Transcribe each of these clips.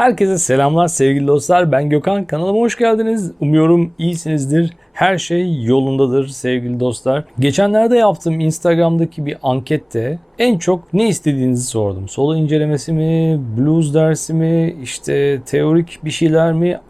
Herkese selamlar sevgili dostlar. Ben Gökhan. Kanalıma hoş geldiniz. Umuyorum iyisinizdir. Her şey yolundadır sevgili dostlar. Geçenlerde yaptığım Instagram'daki bir ankette en çok ne istediğinizi sordum. Solo incelemesi mi, blues dersi mi, işte teorik bir şeyler mi?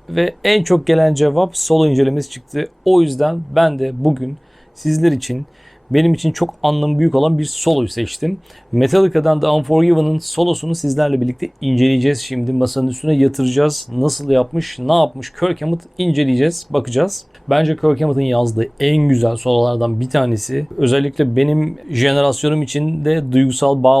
Ve en çok gelen cevap solo incelemesi çıktı. O yüzden ben de bugün sizler için benim için çok anlamı büyük olan bir soloyu seçtim. Metallica'dan The Unforgiven'ın solosunu sizlerle birlikte inceleyeceğiz. Şimdi masanın üstüne yatıracağız. Nasıl yapmış, ne yapmış Kirk Hammett inceleyeceğiz, bakacağız. Bence Kirk Hammett'ın yazdığı en güzel sololardan bir tanesi. Özellikle benim jenerasyonum için de duygusal bağ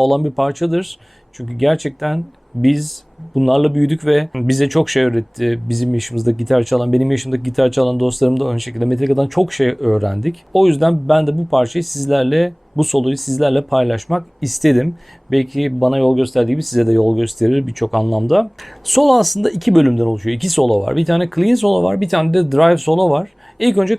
olan bir parçadır. Çünkü gerçekten biz bunlarla büyüdük ve bize çok şey öğretti. Bizim yaşımızda gitar çalan, benim yaşımdaki gitar çalan dostlarım da aynı şekilde Metallica'dan çok şey öğrendik. O yüzden ben de bu parçayı sizlerle, bu soloyu sizlerle paylaşmak istedim. Belki bana yol gösterdiği gibi size de yol gösterir birçok anlamda. Solo aslında iki bölümden oluşuyor. İki solo var. Bir tane clean solo var, bir tane de drive solo var. İlk önce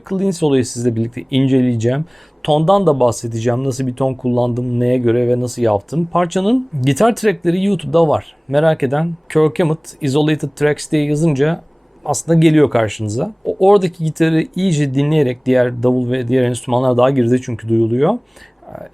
clean soloyu sizle birlikte inceleyeceğim. Tondan da bahsedeceğim. Nasıl bir ton kullandım, neye göre ve nasıl yaptım. Parçanın gitar trackleri YouTube'da var. Merak eden Kirk Hammett Isolated Tracks diye yazınca aslında geliyor karşınıza. O oradaki gitarı iyice dinleyerek diğer davul ve diğer enstrümanlar daha geride çünkü duyuluyor.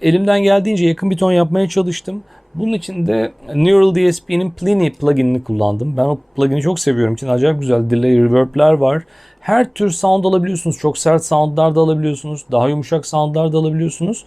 Elimden geldiğince yakın bir ton yapmaya çalıştım. Bunun için de Neural DSP'nin Pliny pluginini kullandım. Ben o plugin'i çok seviyorum. İçinde acayip güzel delay reverb'ler var. Her tür sound alabiliyorsunuz. Çok sert soundlar da alabiliyorsunuz. Daha yumuşak soundlar da alabiliyorsunuz.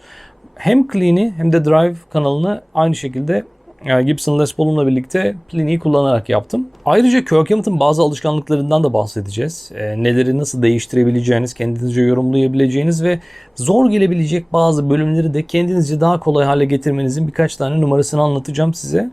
Hem Clean'i hem de Drive kanalını aynı şekilde Gibson Les Paul'umla birlikte Pliny'yi kullanarak yaptım. Ayrıca Kirk Hammett'ın bazı alışkanlıklarından da bahsedeceğiz. E, neleri nasıl değiştirebileceğiniz, kendinizce yorumlayabileceğiniz ve zor gelebilecek bazı bölümleri de kendinizce daha kolay hale getirmenizin birkaç tane numarasını anlatacağım size.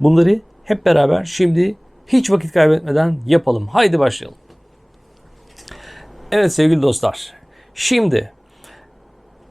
Bunları hep beraber şimdi hiç vakit kaybetmeden yapalım. Haydi başlayalım. Evet sevgili dostlar. Şimdi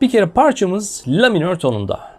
bir kere parçamız La minör tonunda.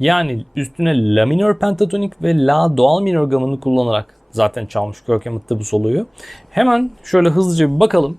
Yani üstüne La minör pentatonik ve La doğal minör gamını kullanarak zaten çalmış Kirk Hammett'ta bu soloyu. Hemen şöyle hızlıca bir bakalım.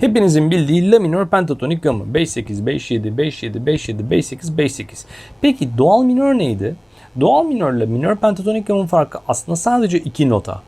Hepinizin bildiği La minör pentatonik gamı. 5-8, 5-7, 5-7, 5-7, 5-8, 5-8. Peki doğal minör neydi? Doğal minörle minör pentatonik gamın farkı aslında sadece iki nota.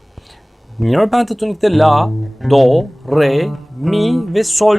Minör pentatonikte la, do, re, mi ve sol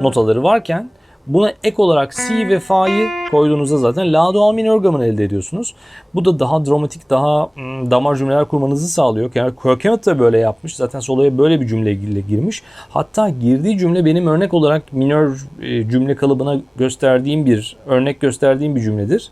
notaları varken buna ek olarak si ve fa'yı koyduğunuzda zaten la doğal minör gamını elde ediyorsunuz. Bu da daha dramatik, daha ım, damar cümleler kurmanızı sağlıyor. Yani Kirk Hammett da böyle yapmış. Zaten soloya böyle bir cümleyle girmiş. Hatta girdiği cümle benim örnek olarak minör e, cümle kalıbına gösterdiğim bir, örnek gösterdiğim bir cümledir.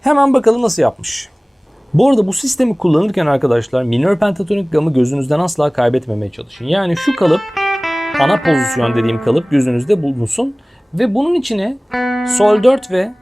Hemen bakalım nasıl yapmış. Bu arada bu sistemi kullanırken arkadaşlar minör pentatonik gamı gözünüzden asla kaybetmemeye çalışın. Yani şu kalıp ana pozisyon dediğim kalıp gözünüzde bulunsun ve bunun içine sol 4 ve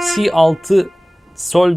si 6 sol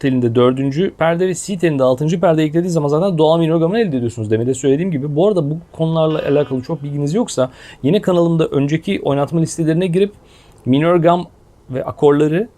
telinde dördüncü perde ve si telinde altıncı perde eklediği zaman zaten doğal minör gamını elde ediyorsunuz. Demin de söylediğim gibi. Bu arada bu konularla alakalı çok bilginiz yoksa yine kanalımda önceki oynatma listelerine girip minör gam ve akorları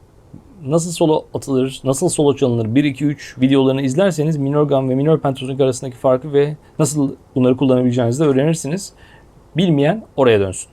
nasıl solo atılır, nasıl solo çalınır 1 2 3 videolarını izlerseniz minor gam ve minor pentatonik arasındaki farkı ve nasıl bunları kullanabileceğinizi de öğrenirsiniz. Bilmeyen oraya dönsün.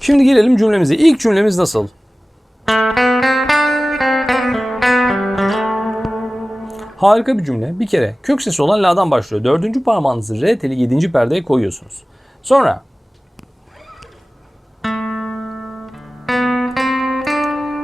Şimdi gelelim cümlemize. İlk cümlemiz nasıl? Harika bir cümle. Bir kere kök sesi olan la'dan başlıyor. Dördüncü parmağınızı re teli yedinci perdeye koyuyorsunuz. Sonra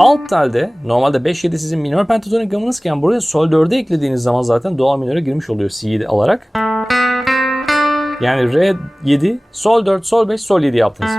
Alt telde normalde 5-7 sizin minör pentatonik gamınızken buraya sol 4'e eklediğiniz zaman zaten doğal minöre girmiş oluyor C'yi alarak. Yani re 7, sol 4, sol 5, sol 7 yaptınız.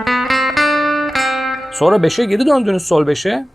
Sonra 5'e geri döndünüz sol 5'e.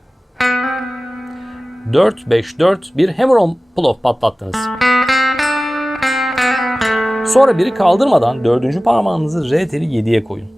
4, 5, 4, bir hammer on pull-off patlattınız. Sonra biri kaldırmadan dördüncü parmağınızı re teli 7'ye koyun.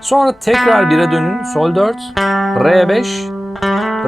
Sonra tekrar 1'e dönün. Sol 4, R5,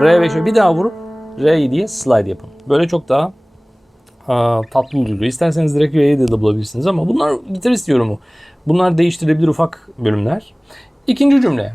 R5'e bir daha vurup R7'ye slide yapın. Böyle çok daha aa, tatlı oluyor. İsterseniz direkt R'yi de bulabilirsiniz ama bunlar gitarist yorumu. Bunlar değiştirebilir ufak bölümler. İkinci cümle.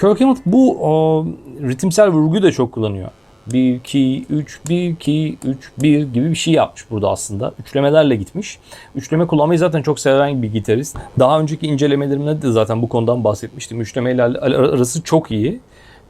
Kirk Hammett bu o, ritimsel vurguyu da çok kullanıyor. 1, 2, 3, 1, 2, 3, 1 gibi bir şey yapmış burada aslında. Üçlemelerle gitmiş. Üçleme kullanmayı zaten çok seven bir gitarist. Daha önceki incelemelerimde de zaten bu konudan bahsetmiştim. Üçlemeyle arası çok iyi.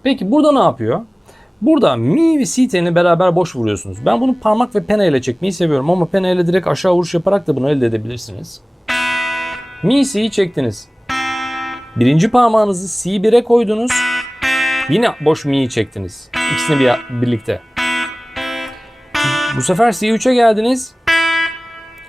Peki burada ne yapıyor? Burada mi ve si telini beraber boş vuruyorsunuz. Ben bunu parmak ve pena ile çekmeyi seviyorum ama pena ile direkt aşağı vuruş yaparak da bunu elde edebilirsiniz. Mi si'yi çektiniz. Birinci parmağınızı si1'e koydunuz. Yine boş mi'yi çektiniz. İkisini bir, birlikte. Bu sefer si3'e geldiniz.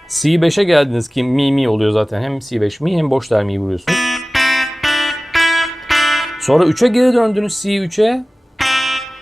si5'e geldiniz ki mi mi oluyor zaten. Hem si5 mi hem boş der mi'yi vuruyorsunuz. Sonra 3'e geri döndünüz si3'e.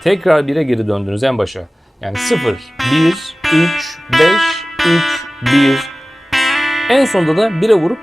Tekrar 1'e geri döndünüz en başa. Yani 0, 1, 3, 5, 3, 1. En sonunda da 1'e vurup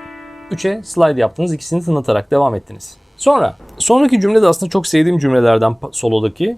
3'e slide yaptınız. İkisini tınlatarak devam ettiniz. Sonra sonraki cümle de aslında çok sevdiğim cümlelerden solodaki.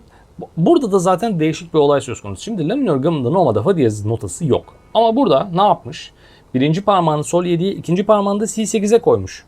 Burada da zaten değişik bir olay söz konusu. Şimdi La minör gamında normalde fa diyez notası yok. Ama burada ne yapmış? Birinci parmağını sol 7'ye, ikinci parmağını da si8'e koymuş.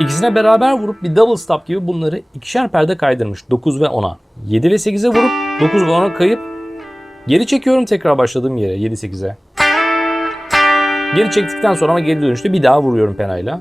İkisine beraber vurup bir double stop gibi bunları ikişer perde kaydırmış 9 ve 10'a. 7 ve 8'e vurup 9 ve 10'a kayıp geri çekiyorum tekrar başladığım yere 7 8'e. Geri çektikten sonra ama geri dönüşte bir daha vuruyorum penayla.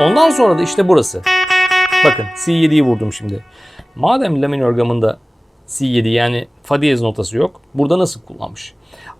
Ondan sonra da işte burası. Bakın C7'yi vurdum şimdi. Madem La minör gamında C7 yani fa diyez notası yok. Burada nasıl kullanmış?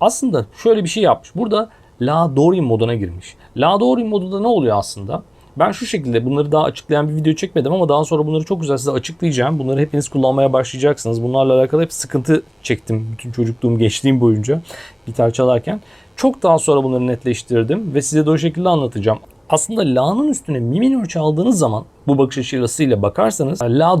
Aslında şöyle bir şey yapmış. Burada La Dori moduna girmiş. La Dori modunda ne oluyor aslında? Ben şu şekilde bunları daha açıklayan bir video çekmedim ama daha sonra bunları çok güzel size açıklayacağım. Bunları hepiniz kullanmaya başlayacaksınız. Bunlarla alakalı hep sıkıntı çektim bütün çocukluğum, gençliğim boyunca gitar çalarken. Çok daha sonra bunları netleştirdim ve size de o şekilde anlatacağım. Aslında La'nın üstüne mi minör çaldığınız zaman bu bakış açısıyla bakarsanız La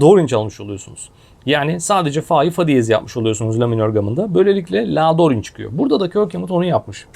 Dorin çalmış oluyorsunuz. Yani sadece Fa'yı Fa diyez yapmış oluyorsunuz La minör gamında. Böylelikle La Dorin çıkıyor. Burada da Kirk onu yapmış.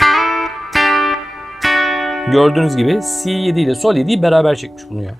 Gördüğünüz gibi C7 ile Sol 7'yi beraber çekmiş bunu ya.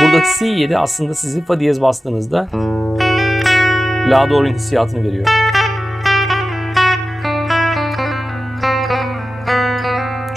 Burada C7 aslında sizi Fa diyez bastığınızda La Do'nun hissiyatını veriyor.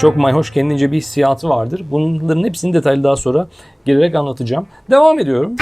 Çok mayhoş kendince bir hissiyatı vardır. Bunların hepsini detaylı daha sonra gelerek anlatacağım. Devam ediyorum.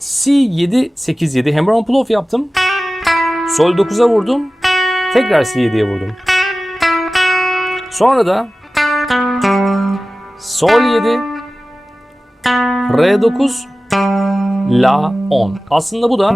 C7, 8, 7 hammer on pull off yaptım. Sol 9'a vurdum. Tekrar C7'ye vurdum. Sonra da Sol 7 Re9 La 10. Aslında bu da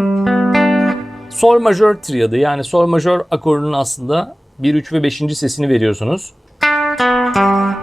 Sol majör triadı. Yani sol majör akorunun aslında 1, 3 ve 5. sesini veriyorsunuz.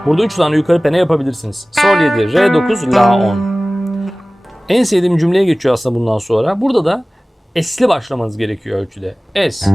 Burada 3 tane yukarı pene yapabilirsiniz. Sol 7, Re9, La 10. En sevdiğim cümleye geçiyor aslında bundan sonra. Burada da S'li başlamanız gerekiyor ölçüde. S.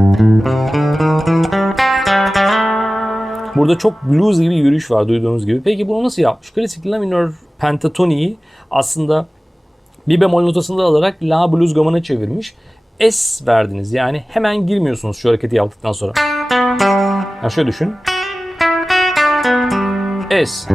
Burada çok blues gibi yürüyüş var duyduğunuz gibi. Peki bunu nasıl yapmış? Klasik La minör pentatoniyi aslında bir bemol notasında alarak La blues gamına çevirmiş. S verdiniz. Yani hemen girmiyorsunuz şu hareketi yaptıktan sonra. Yani şöyle düşün. S.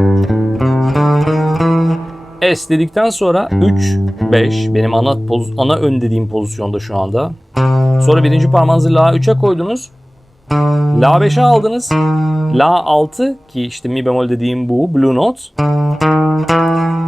S dedikten sonra 3, 5 benim ana, ana ön dediğim pozisyonda şu anda. Sonra birinci parmağınızı La 3'e koydunuz. La 5'e aldınız. La 6 ki işte mi bemol dediğim bu blue note.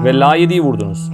Ve La 7'yi vurdunuz.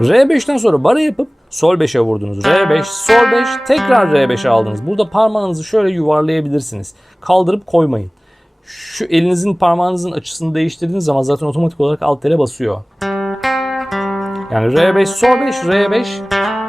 R5'ten sonra bara yapıp sol 5'e vurdunuz. R5, sol 5, tekrar R5'e aldınız. Burada parmağınızı şöyle yuvarlayabilirsiniz. Kaldırıp koymayın. Şu elinizin parmağınızın açısını değiştirdiğiniz zaman zaten otomatik olarak alt tele basıyor. Yani R5, sol 5, R5,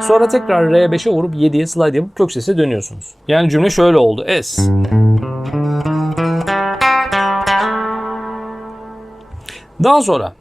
sonra tekrar R5'e vurup 7'ye slide yapıp kök sese dönüyorsunuz. Yani cümle şöyle oldu. S. Daha sonra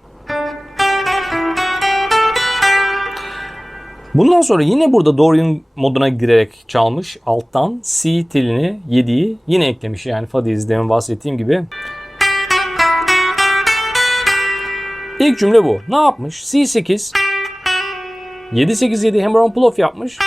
Bundan sonra yine burada Dorian moduna girerek çalmış alttan C telini 7'yi yine eklemiş. Yani fa diyezi demin bahsettiğim gibi. İlk cümle bu. Ne yapmış? C8 7-8-7 hammer on pull off yapmış.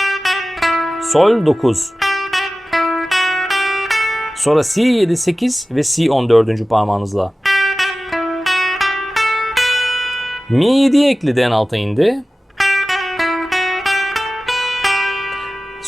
Sol 9. Sonra C7 8 ve C10 dördüncü parmağınızla. Mi 7'yi ekledi en alta indi.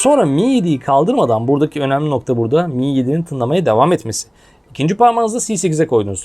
Sonra Mi 7'yi kaldırmadan buradaki önemli nokta burada Mi 7'nin tınlamaya devam etmesi. İkinci parmağınızı C8'e koydunuz.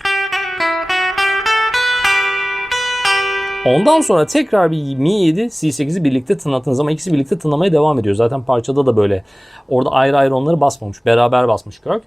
Ondan sonra tekrar bir Mi 7, C8'i birlikte tınlattınız ama ikisi birlikte tınlamaya devam ediyor. Zaten parçada da böyle. Orada ayrı ayrı onları basmamış. Beraber basmış Kirk.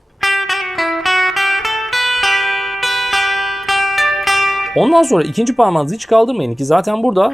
Ondan sonra ikinci parmağınızı hiç kaldırmayın ki zaten burada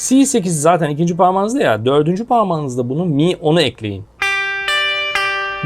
C8 zaten ikinci parmağınızda ya. Dördüncü parmağınızda bunu Mi 10'u ekleyin.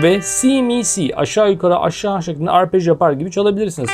Ve C, Mi, C aşağı yukarı aşağı şeklinde arpej yapar gibi çalabilirsiniz.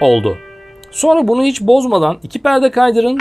Oldu. Sonra bunu hiç bozmadan iki perde kaydırın.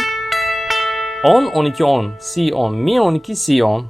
10, 12, 10, C 10, Mi 12, C 10.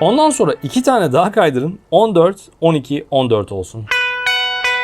Ondan sonra iki tane daha kaydırın. 14, 12, 14 olsun.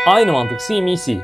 Aynı mantık C, Mi, C.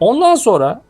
Ondan sonra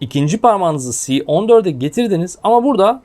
ikinci parmağınızı C14'e getirdiniz ama burada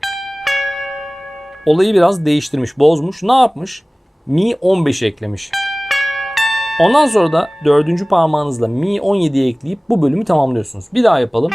olayı biraz değiştirmiş, bozmuş. Ne yapmış? Mi 15 eklemiş. Ondan sonra da dördüncü parmağınızla Mi 17'ye ekleyip bu bölümü tamamlıyorsunuz. Bir daha yapalım.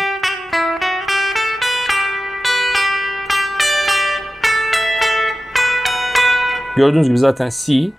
Gördüğünüz gibi zaten C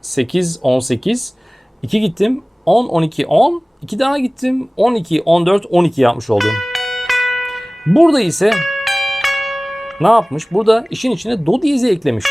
8 18 2 gittim 10 12 10 2 daha gittim 12 14 12 yapmış oldum. Burada ise ne yapmış? Burada işin içine do diyezi eklemiş.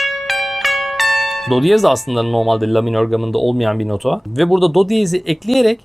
Do diyez aslında normalde la minör gamında olmayan bir nota. Ve burada do diyezi ekleyerek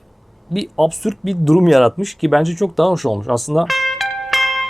bir absürt bir durum yaratmış ki bence çok daha hoş olmuş. Aslında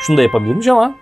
şunu da yapabilirmiş ama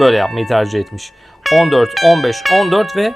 böyle yapmayı tercih etmiş. 14, 15, 14 ve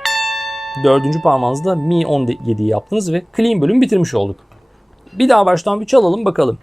dördüncü parmağınızda Mi 17'yi yaptınız ve clean bölüm bitirmiş olduk. Bir daha baştan bir çalalım bakalım.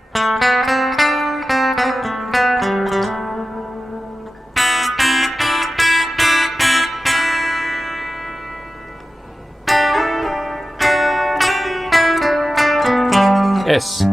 S.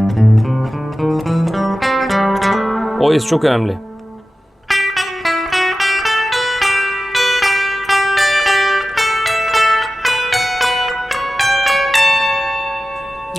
O S çok önemli.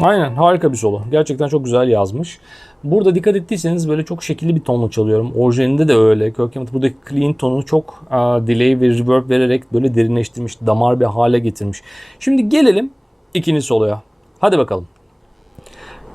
Aynen harika bir solo. Gerçekten çok güzel yazmış. Burada dikkat ettiyseniz böyle çok şekilli bir tonla çalıyorum. Orijinalinde de öyle. Kirk Hammett buradaki clean tonu çok uh, delay ve reverb vererek böyle derinleştirmiş, damar bir hale getirmiş. Şimdi gelelim ikinci soloya. Hadi bakalım.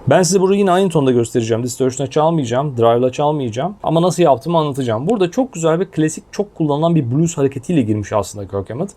Ben size bunu yine aynı tonda göstereceğim. Distortion'la çalmayacağım, drive'la çalmayacağım. Ama nasıl yaptığımı anlatacağım. Burada çok güzel bir klasik, çok kullanılan bir blues hareketiyle girmiş aslında Kirk Hammett.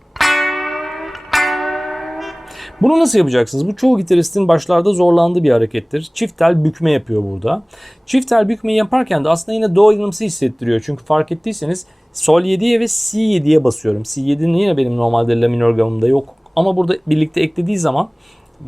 Bunu nasıl yapacaksınız? Bu çoğu gitaristin başlarda zorlandığı bir harekettir. Çift tel bükme yapıyor burada. Çift tel bükmeyi yaparken de aslında yine do yanımsı hissettiriyor. Çünkü fark ettiyseniz sol 7'ye ve si 7'ye basıyorum. Si 7'nin yine benim normalde la minör gamımda yok. Ama burada birlikte eklediği zaman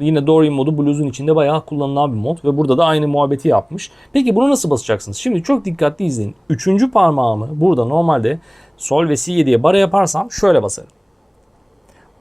yine do modu blues'un içinde bayağı kullanılan bir mod ve burada da aynı muhabbeti yapmış. Peki bunu nasıl basacaksınız? Şimdi çok dikkatli izleyin. Üçüncü parmağımı burada normalde sol ve si 7'ye bara yaparsam şöyle basarım.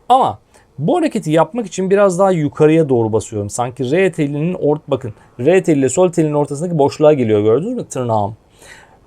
Ama bu hareketi yapmak için biraz daha yukarıya doğru basıyorum. Sanki R telinin ort bakın. R teli ile sol telinin ortasındaki boşluğa geliyor gördünüz mü tırnağım.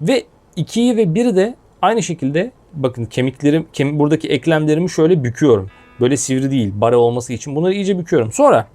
Ve 2'yi ve 1'i de aynı şekilde bakın kemiklerim kem, buradaki eklemlerimi şöyle büküyorum. Böyle sivri değil bara olması için bunları iyice büküyorum. Sonra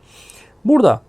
burada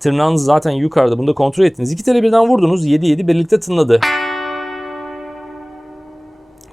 tırnağınız zaten yukarıda bunu da kontrol ettiniz. İki tele birden vurdunuz 7-7 birlikte tınladı.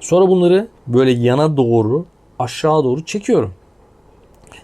Sonra bunları böyle yana doğru aşağı doğru çekiyorum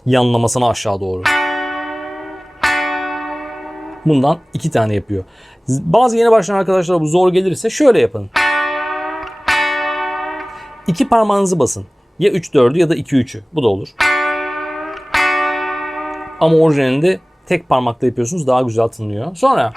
yanlamasına aşağı doğru. Bundan iki tane yapıyor. Bazı yeni başlayan arkadaşlara bu zor gelirse şöyle yapın. İki parmağınızı basın. Ya 3-4'ü ya da 2-3'ü. Bu da olur. Ama orijinalinde tek parmakla yapıyorsunuz. Daha güzel tınlıyor. Sonra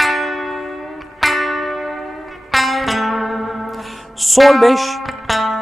Sol 5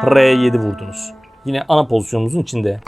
R7 vurdunuz. Yine ana pozisyonumuzun içinde.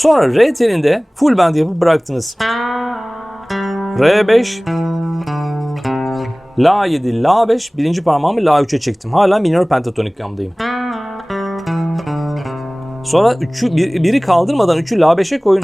Sonra R telinde full band yapıp bıraktınız. R5 La 7, La 5 birinci parmağımı La 3'e çektim. Hala minor pentatonik gamdayım. Sonra 3'ü bir, biri kaldırmadan 3'ü La 5'e koyun.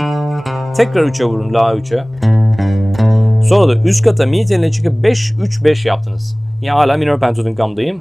Tekrar 3'e vurun La 3'e. Sonra da üst kata mi teline çıkıp 5 3 5 yaptınız. Yine hala minor pentatonik gamdayım.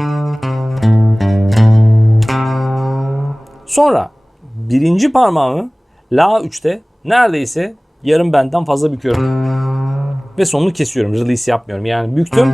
Sonra birinci parmağımı La 3'te neredeyse yarım benden fazla büküyorum. Ve sonunu kesiyorum. Release yapmıyorum. Yani büktüm,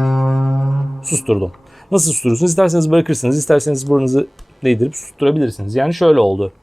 susturdum. Nasıl susturuyorsunuz? İsterseniz bırakırsınız, isterseniz burnunuzu değdirip susturabilirsiniz. Yani şöyle oldu.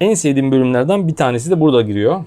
En sevdiğim bölümlerden bir tanesi de burada giriyor.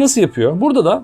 Nasıl yapıyor? Burada da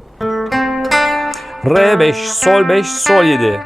Re 5, Sol 5, Sol 7.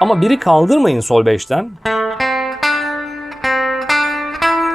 Ama biri kaldırmayın Sol 5'ten.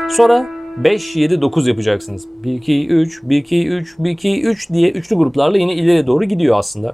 Sonra 5, 7, 9 yapacaksınız. 1, 2, 3, 1, 2, 3, 1, 2, 3 diye üçlü gruplarla yine ileriye doğru gidiyor aslında.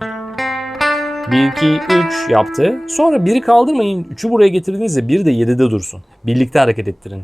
1, 2, 3 yaptı. Sonra biri kaldırmayın. 3'ü buraya getirdiğinizde biri de 7'de dursun. Birlikte hareket ettirin.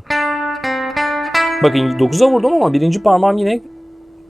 Bakın 9'a vurdum ama birinci parmağım yine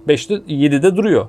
5'te 7'de duruyor.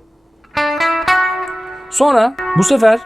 Sonra bu sefer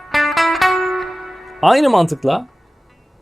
aynı mantıkla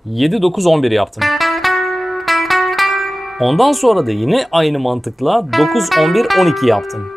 7 9 11 yaptım. Ondan sonra da yine aynı mantıkla 9 11 12 yaptım.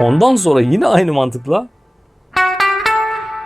Ondan sonra yine aynı mantıkla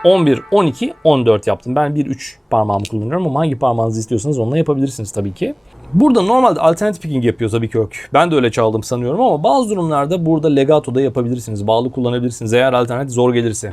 11, 12, 14 yaptım. Ben bir 3 parmağımı kullanıyorum ama hangi parmağınızı istiyorsanız onunla yapabilirsiniz tabii ki. Burada normalde alternatif picking yapıyor tabii ki Ök. Ben de öyle çaldım sanıyorum ama bazı durumlarda burada legato da yapabilirsiniz. Bağlı kullanabilirsiniz eğer alternatif zor gelirse.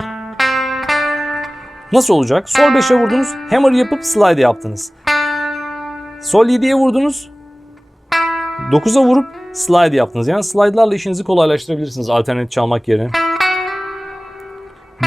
Nasıl olacak? Sol 5'e vurdunuz, hammer yapıp slide yaptınız. Sol 7'ye vurdunuz, 9'a vurup slide yaptınız. Yani slide'larla işinizi kolaylaştırabilirsiniz alternatif çalmak yerine.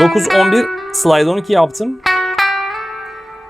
9 11 slide 12 yaptım.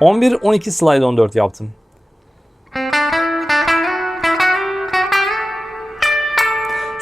11 12 slide 14 yaptım.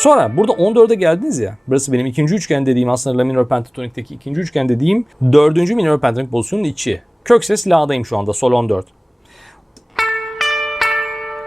Sonra burada 14'e geldiniz ya. Burası benim ikinci üçgen dediğim aslında La minor pentatonik'teki ikinci üçgen dediğim dördüncü minor pentatonik pozisyonun içi. Kök ses La'dayım şu anda. Sol 14.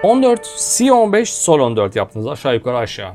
14 Si 15 Sol 14 yaptınız. Aşağı yukarı aşağı.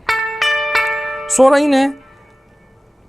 Sonra yine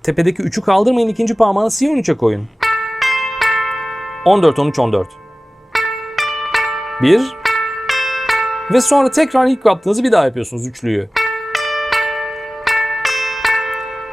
tepedeki 3'ü kaldırmayın. ikinci parmağını Si 13'e koyun. 14 13 14. 1 ve sonra tekrar ilk yaptığınızı bir daha yapıyorsunuz üçlüyü.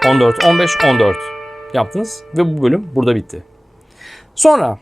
14, 15, 14 yaptınız ve bu bölüm burada bitti. Sonra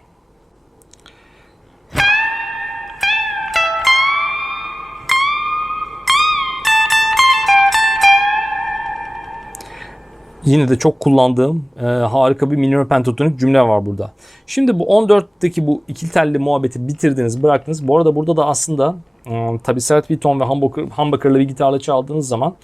Yine de çok kullandığım e, harika bir minor pentatonik cümle var burada. Şimdi bu 14'teki bu ikili telli muhabbeti bitirdiniz, bıraktınız. Bu arada burada da aslında e, tabii sert bir ton ve humbucker, humbucker'lı bir gitarla çaldığınız zaman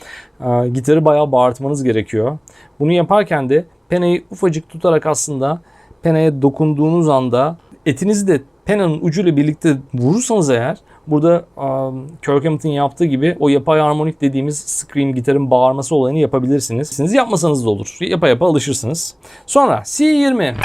e, gitarı bayağı bağırtmanız gerekiyor. Bunu yaparken de peneyi ufacık tutarak aslında peneye dokunduğunuz anda etinizi de penanın ucuyla birlikte vurursanız eğer burada um, Kirk Hamilton yaptığı gibi o yapay harmonik dediğimiz scream gitarın bağırması olayını yapabilirsiniz. Siz yapmasanız da olur. Yapa yapa alışırsınız. Sonra C20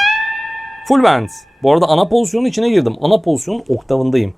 full band. Bu arada ana pozisyonun içine girdim. Ana pozisyonun oktavındayım.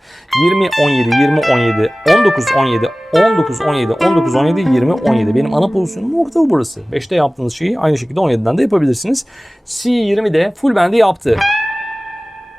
20 17 20 17 19 17 19 17 19 17 20 17. Benim ana pozisyonum oktavı burası. 5'te yaptığınız şeyi aynı şekilde 17'den de yapabilirsiniz. C20 de full band'i yaptı.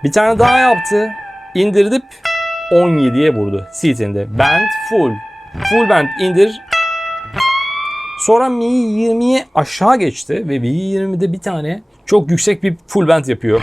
Bir tane daha yaptı. İndirdik 17'ye vurdu. C10'de. Band full. Full band indir. Sonra Mi 20'ye aşağı geçti ve Mi 20'de bir tane çok yüksek bir full band yapıyor.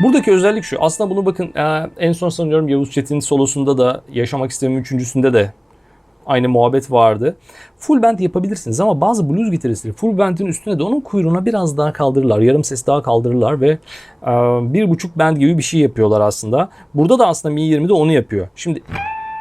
Buradaki özellik şu. Aslında bunu bakın e, en son sanıyorum Yavuz Çetin solosunda da Yaşamak İstemem üçüncüsünde de aynı muhabbet vardı. Full band yapabilirsiniz ama bazı blues gitaristleri full band'in üstüne de onun kuyruğuna biraz daha kaldırırlar. Yarım ses daha kaldırırlar ve e, bir buçuk band gibi bir şey yapıyorlar aslında. Burada da aslında Mi 20'de onu yapıyor. Şimdi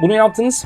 bunu yaptınız.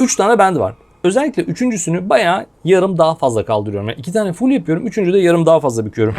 Üç tane band var. Özellikle üçüncüsünü bayağı yarım daha fazla kaldırıyorum. Yani iki tane full yapıyorum. Üçüncüde yarım daha fazla büküyorum.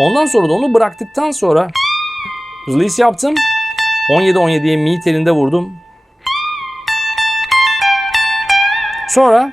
Ondan sonra da onu bıraktıktan sonra release yaptım. 17-17'ye mi telinde vurdum. Sonra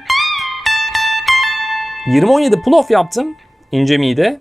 20-17 pull off yaptım. ince mi'de.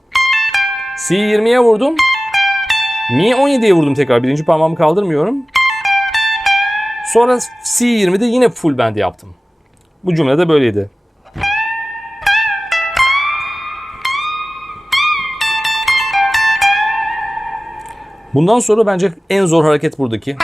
C20'ye vurdum. Mi 17'ye vurdum tekrar. Birinci parmağımı kaldırmıyorum. Sonra C20'de yine full band yaptım. Bu cümle de böyleydi. Bundan sonra bence en zor hareket buradaki.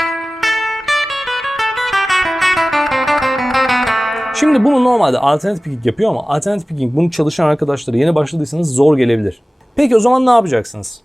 Şimdi bunu normalde alternatif picking yapıyor ama alternatif picking bunu çalışan arkadaşlara yeni başladıysanız zor gelebilir. Peki o zaman ne yapacaksınız?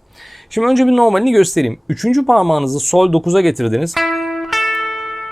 Şimdi önce bir normalini göstereyim. Üçüncü parmağınızı sol 9'a getirdiniz.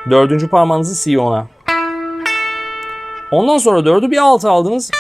Dördüncü parmağınızı si 10'a. Ondan sonra dördü bir alta aldınız.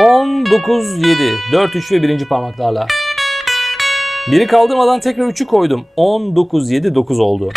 10, 9, 7. 4, 3 ve birinci parmaklarla. Biri kaldırmadan tekrar 3'ü koydum. 10, 9, 7, 9 oldu.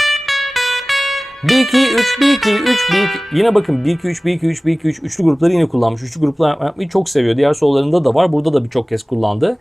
1, 2, 3, 1, 2, 3, 1, 2. Yine bakın 1, 2, 3, 1, 2, 3, 1, 2, 3. Üçlü grupları yine kullanmış. Üçlü gruplar yapmayı çok seviyor. Diğer sollarında da var. Burada da birçok kez kullandı.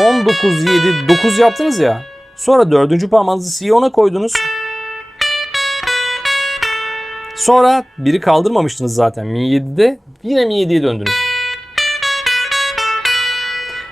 10, 9, 7, 9 yaptınız ya. Sonra dördüncü parmağınızı Siyon'a koydunuz. Sonra biri kaldırmamıştınız zaten Mi 7'de. Yine Mi 7'ye döndünüz.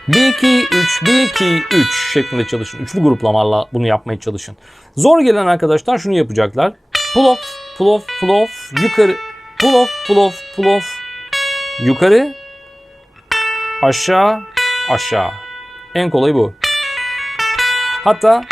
1, 2, 3, 1, 2, 3 şeklinde çalışın. Üçlü gruplamalarla bunu yapmaya çalışın. Zor gelen arkadaşlar şunu yapacaklar. Pull off, pull off, pull off, yukarı, pull off, pull off, pull off, yukarı, aşağı, aşağı. En kolayı bu. Hatta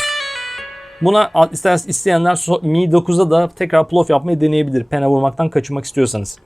buna isterseniz isteyenler Mi 9'da da tekrar pull off yapmayı deneyebilir. Pene vurmaktan kaçınmak istiyorsanız.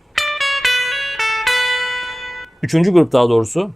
Üçüncü grup daha doğrusu.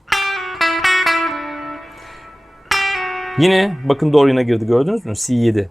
Yine bakın doğru yine girdi gördünüz mü? C7.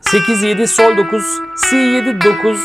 8 7 sol 9 C7 9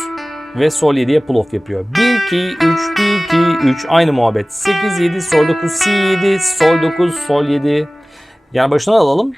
ve sol 7'ye pull off yapıyor. 1 2 3 1 2 3 aynı muhabbet. 8 7 sol 9 C7 sol 9 sol 7. Yani başına alalım.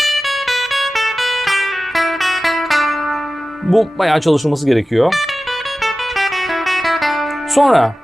Bu bayağı çalışılması gerekiyor. Sonra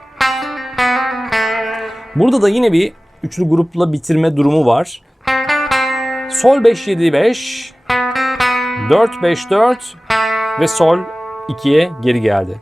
burada da yine bir üçlü grupla bitirme durumu var. Sol 5 7 5 4 5 4 ve sol 2'ye geri geldi.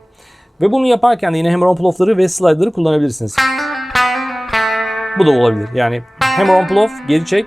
Ve bunu yaparken de yine on pull off'ları ve slide'ları kullanabilirsiniz. Bu da olabilir. Yani on pull off geri çek,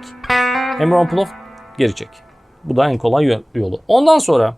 on pull off geri çek. Bu da en kolay yolu. Ondan sonra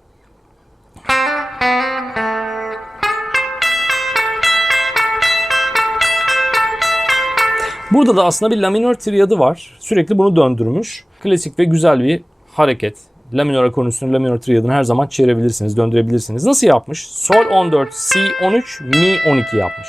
Burada da aslında bir la minör triadı var. Sürekli bunu döndürmüş. Klasik ve güzel bir hareket. La minör akorun üstüne la minör triadını her zaman çevirebilirsiniz, döndürebilirsiniz. Nasıl yapmış? Sol 14, Si 13, Mi 12 yapmış.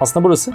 Aslında burası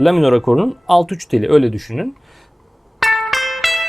la minör akorunun alt üç teli öyle düşünün.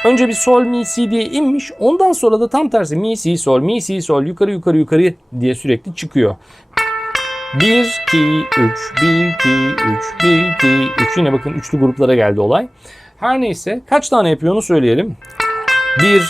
Önce bir sol mi si diye inmiş. Ondan sonra da tam tersi mi si sol mi si sol yukarı yukarı yukarı diye sürekli çıkıyor. 1 2 3 1 2 3 1 2 3 yine bakın üçlü gruplara geldi olay. Her neyse kaç tane yapıyor onu söyleyelim. 1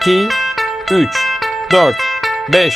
2 3 4 5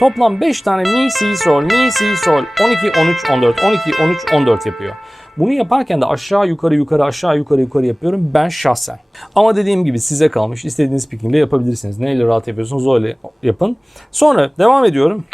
Toplam 5 tane mi si sol mi si sol 12 13 14 12 13 14 yapıyor. Bunu yaparken de aşağı yukarı yukarı aşağı yukarı yukarı yapıyorum ben şahsen. Ama dediğim gibi size kalmış. İstediğiniz pickingle yapabilirsiniz. Neyle rahat yapıyorsunuz öyle yapın. Sonra devam ediyorum.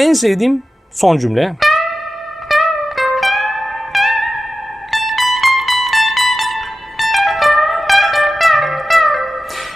En sevdiğim son cümle.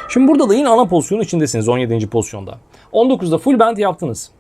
Şimdi burada da yine ana pozisyonun içindesiniz 17. pozisyonda. 19'da full bend yaptınız.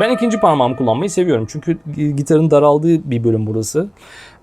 Ben ikinci parmağımı kullanmayı seviyorum. Çünkü gitarın daraldığı bir bölüm burası.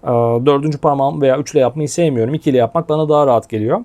Ee, Dördüncü parmağım veya üçle yapmayı sevmiyorum. İkiyle yapmak bana daha rahat geliyor.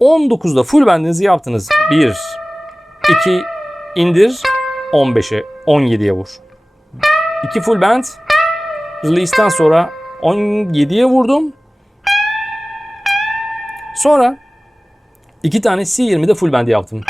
19'da full bendinizi yaptınız. 1, 2, indir. 15'e, 17'ye vur. 2 full bend. Release'ten sonra 17'ye vurdum. Sonra iki tane C20'de full bend yaptım.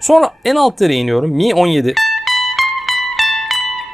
Sonra en alt tere iniyorum. Mi 17.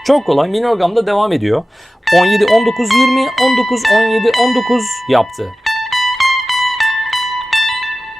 Çok kolay. Minor gamda devam ediyor. 17, 19, 20, 19, 17, 19 yaptı.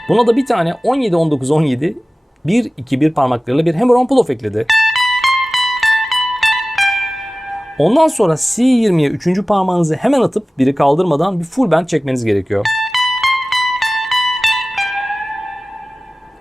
Buna da bir tane 17, 19, 17 1, 2, 1 parmaklarıyla bir hammer on pull off ekledi. Ondan sonra C20'ye 3. parmağınızı hemen atıp biri kaldırmadan bir full bend çekmeniz gerekiyor.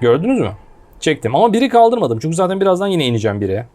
Gördünüz mü? Çektim ama biri kaldırmadım. Çünkü zaten birazdan yine ineceğim biri.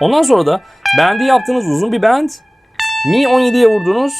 Ondan sonra da bendi yaptığınız uzun bir bend. Mi 17'ye vurdunuz.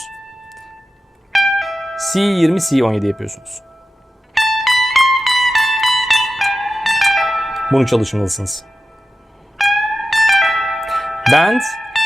C20 C17 yapıyorsunuz. Bunu çalışmalısınız. Bend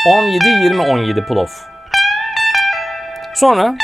17 20 17 pull off. Sonra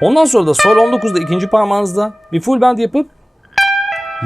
Ondan sonra da sol 19'da ikinci parmağınızda bir full bend yapıp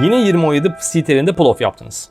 yine 20-17 C pull off yaptınız.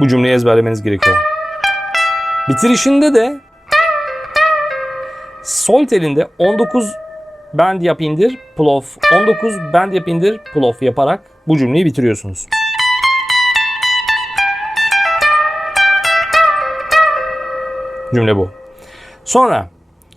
Bu cümleyi ezberlemeniz gerekiyor. Bitirişinde de sol telinde 19 bend yap indir pull off 19 bend yap indir pull off yaparak bu cümleyi bitiriyorsunuz. Cümle bu. Sonra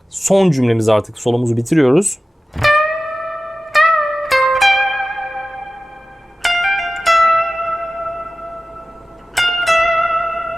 son cümlemiz artık solumuzu bitiriyoruz.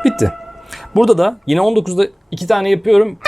Bitti. Burada da yine 19'da iki tane yapıyorum.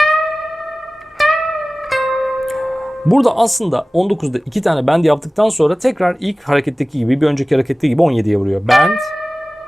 Burada aslında 19'da iki tane bend yaptıktan sonra tekrar ilk hareketteki gibi bir önceki hareketteki gibi 17'ye vuruyor. Bend,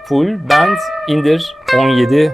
full, bend, indir, 17.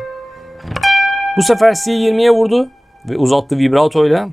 Bu sefer C20'ye vurdu ve uzattı vibrato ile.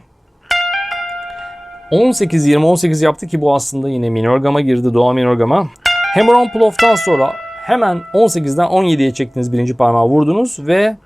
18-20-18 yaptı ki bu aslında yine minor gama girdi, doğa minor gama. Hammer on pull off'tan sonra hemen 18'den 17'ye çektiniz birinci parmağı vurdunuz ve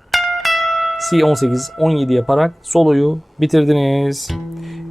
C18 17 yaparak soloyu bitirdiniz.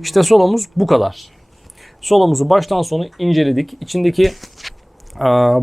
İşte solomuz bu kadar. Solomuzu baştan sona inceledik. İçindeki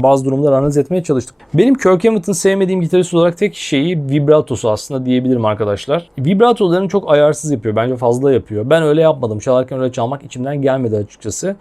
bazı durumları analiz etmeye çalıştık. Benim Kirk Hamilton sevmediğim gitarist olarak tek şeyi vibratosu aslında diyebilirim arkadaşlar. Vibratolarını çok ayarsız yapıyor. Bence fazla yapıyor. Ben öyle yapmadım. Çalarken öyle çalmak içimden gelmedi açıkçası.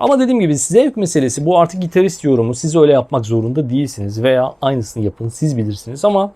Ama dediğim gibi zevk meselesi. Bu artık gitarist yorumu. Siz öyle yapmak zorunda değilsiniz. Veya aynısını yapın. Siz bilirsiniz. Ama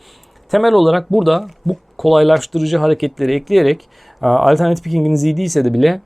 temel olarak burada bu kolaylaştırıcı hareketleri ekleyerek alternatif pickinginiz iyi değilse de bile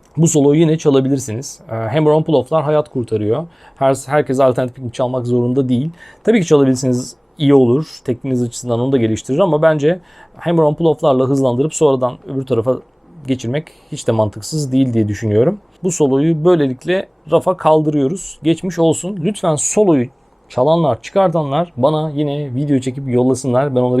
bu soloyu yine çalabilirsiniz. Ee, Hammer on pull-off'lar hayat kurtarıyor. Her, herkes alternatif picking çalmak zorunda değil. Tabii ki çalabilirsiniz iyi olur. Tekniğiniz açısından onu da geliştirir ama bence Hammer on pull-off'larla hızlandırıp sonradan öbür tarafa geçirmek hiç de mantıksız değil diye düşünüyorum. Bu soloyu böylelikle rafa kaldırıyoruz. Geçmiş olsun. Lütfen soloyu çalanlar, çıkartanlar bana yine video çekip yollasınlar. Ben onları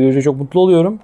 görünce çok mutlu oluyorum.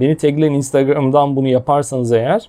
Beni tagleyin Instagram'dan bunu yaparsanız eğer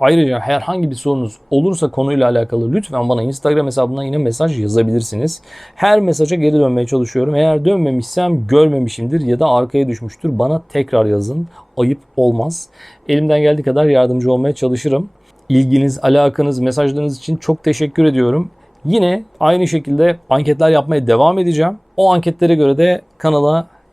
Ayrıca herhangi bir sorunuz olursa konuyla alakalı lütfen bana Instagram hesabından yine mesaj yazabilirsiniz. Her mesaja geri dönmeye çalışıyorum. Eğer dönmemişsem görmemişimdir ya da arkaya düşmüştür. Bana tekrar yazın. Ayıp olmaz. Elimden geldiği kadar yardımcı olmaya çalışırım. İlginiz, alakanız, mesajlarınız için çok teşekkür ediyorum. Yine aynı şekilde anketler yapmaya devam edeceğim. O anketlere göre de kanala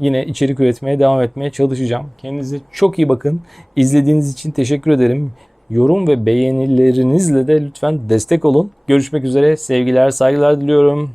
yine içerik üretmeye devam etmeye çalışacağım. Kendinize çok iyi bakın. İzlediğiniz için teşekkür ederim. Yorum ve beğenilerinizle de lütfen destek olun. Görüşmek üzere. Sevgiler, saygılar diliyorum.